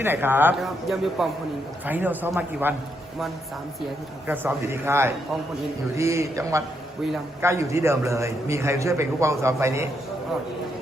ที่ไหนครับครับยำยูปอมคนอินครับไฟล์เราซ้อมมากี่วันประมันสามเสียที่ครับก็ซ้อมอยู่ที่ค่ายปอมคนอินอยู่ที่จังหวัดบุรีรัมย์ก็อยู่ที่เดิมเลย มีใครช่วยเป็นผู้กองซ้อมไฟล์นี้ก็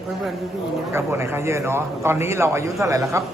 เพื่อนๆพี่ๆนี่กับพวกในค่ายเยอะเนาะตอนนี้เราอายุเท่าไหร่แล้วครับ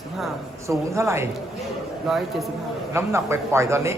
สิบห้าสูงเท่าไหร่ร้อยเจ็ดสิบห้าน้ำหนักไปปล่อยๆตอนนี้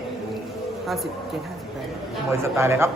ห้าสิบเจ็ดห้าสิบแปดมวยสไตล์อะไรครับ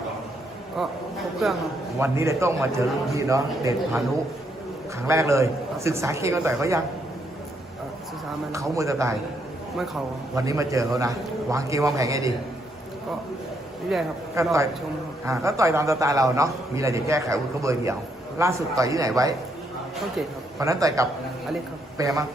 ก็ครบเครื่องครับวันนี้เลยต้องมาเจอรุ่นพี่เนาะเด็ดพานุครั้งแรกเลย ศึกษาเกมกันต่อยเขายัง เอ่อศึกษามันเขามวยสไตล์เมื่อเขาวันนี้มาเจอเขานะวางเกมวางแผนไงดี ก็เรื่อยๆครับก็ต่อยรชมครับอ่าก็ต่อยตามสไตล์เราเนาะมีอะไรจะแก้ไขอุ้ยเขาเบอร์เดียว ล่าสุดต่อยที่ไหนไว้ช่องเจ็ดครับวันนั้นต่อยกับอเล็กครับเปรมั้ง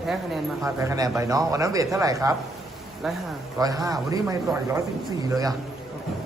แพ้คะแนนมาพลาดไปคะแนนไปเนาะวันนั้นเวทเท่าไหร่ครับร้อยห้าร้อยห้าวันนี้ไม่ปล่อยร้อยสิบสี่เลยอะ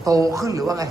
โตขึ้นหรือว่าไง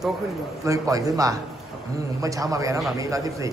โตขึ้นครับเลยปล่อยขึ้นมาอืมเมื่อเช้ามาเป็นน้ำหนักนี้ร้อยสิบสี่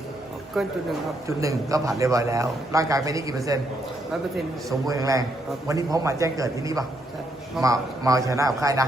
เกินจุดหนึ่งครับจุดหนึ่งก็ผ่านเรียบร้อยแล้ว ร่างกายเป็นนี่กี่เปอร์เซ็นต์ร้อยเปอร์เซ็นต์สมบูรณ์แข็งแรง ครับ วันนี้พร้อมมาแจ้งเกิดที่นี่ป่ะใช่มามาเอาชนะกับค่ายนะ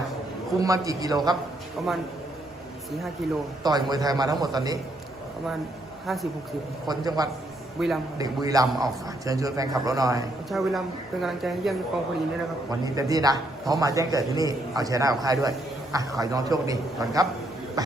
คุมมากี่กิโลครับ ประมาณสี่ห้ากิโล ต่อยมวยไทยมาทั้งหมดตอนนี้ ประมาณห้าสิบหกสิบคนจังหวัดบุรีรัมย์ครับเด็กบุรีรัมย์ออกฝากเชิญชวนแฟนคลับเราหน่อย ชาวบุรีรัมย์เป็นกำลังใจให้เยี่ยมยูปอมคนอินด้วยนะครับ วันนี้เต็มที่นะพร้อมมาแจ้งเกิดที่นี่ เอาชนะกับค่ายด้วย อะ ขอให้น้องโชคดีก่อนครับ